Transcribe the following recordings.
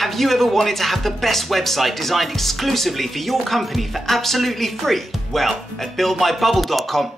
Have you ever wanted to have the best website designed exclusively for your company for absolutely free? Well, at buildmybubble.com.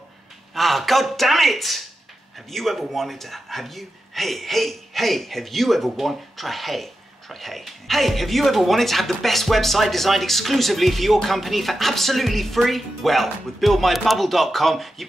Ah, god damn it! Have you ever wanted to, have you, hey, hey, hey, have you ever want, try hey. Try hey. Hey, have you ever wanted to have the best website designed exclusively for your company for absolutely free? Well, with buildmybubble.com, you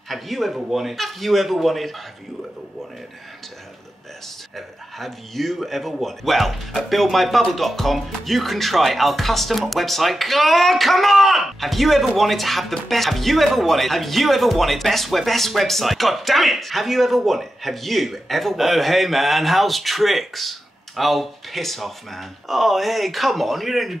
have you ever wanted, have you ever wanted, have you ever wanted to have the best? Ever? Have you ever wanted? Well, at buildmybubble.com, you can try our custom website. Oh, come on! Have you ever wanted to have the best, have you ever wanted, have you ever wanted best web, best website? God damn it! Have you ever wanted, have you ever wanted? Oh, hey man, how's tricks? Oh, piss off, man. Oh, hey, come on, you don't need to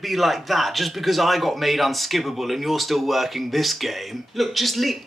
be like that just because I got made unskippable and you're still working this game. Look, just leave.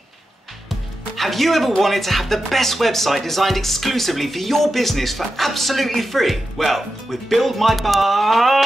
Have you ever wanted to have the best website designed exclusively for your business for absolutely free? Well, with Build My Bum.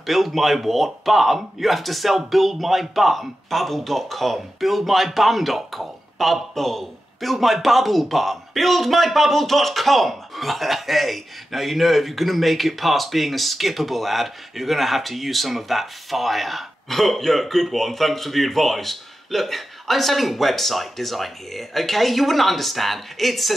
build My what? Bum? You have to sell Build My Bum? Bubble.com. BuildMyBum.com. Bubble. Build My Bubble Bum. BuildMyBubble.com. hey, now you know if you're gonna make it past being a skippable ad, you're gonna have to use some of that fire. yeah, good one. Thanks for the advice. Look, I'm selling website design here, okay? You wouldn't understand. It's a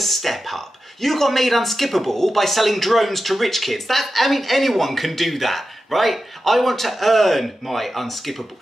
step up. You got made unskippable by selling drones to rich kids. That, I mean, anyone can do that, right? I want to earn my unskippable.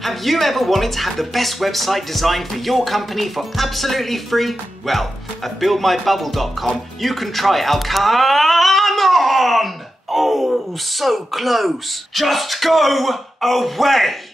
Have you ever wanted to have the best website designed for your company for absolutely free? Well, at buildmybubble.com, you can try it out. Come on! Oh, so close. Just go away!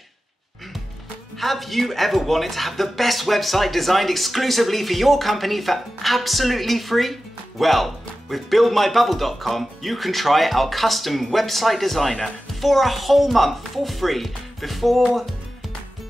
Have you ever wanted to have the best website designed exclusively for your company for absolutely free? Well, with buildmybubble.com, you can try our custom website designer for a whole month for free before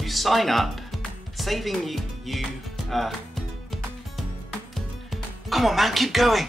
you sign up, saving you, uh, come on man, keep going.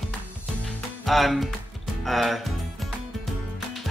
Um, uh,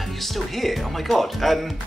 you're still here, oh my God. Um,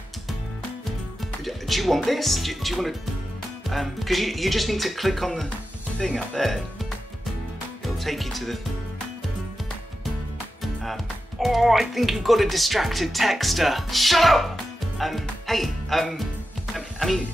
do you want this? Do, do you want to, because um, you, you just need to click on the thing up there. It'll take you to the, um, oh, I think you've got a distracted texter. Shut up! Um, hey, um, I mean,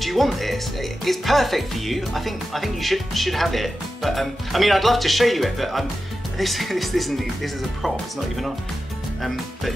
do you want this? It's perfect for you. I think I think you should should have it. But um, I mean, I'd love to show you it, but um, this this isn't this is a prop. It's not even on. Um, but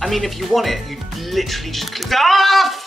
I mean, if you want it, you literally just click. Ah!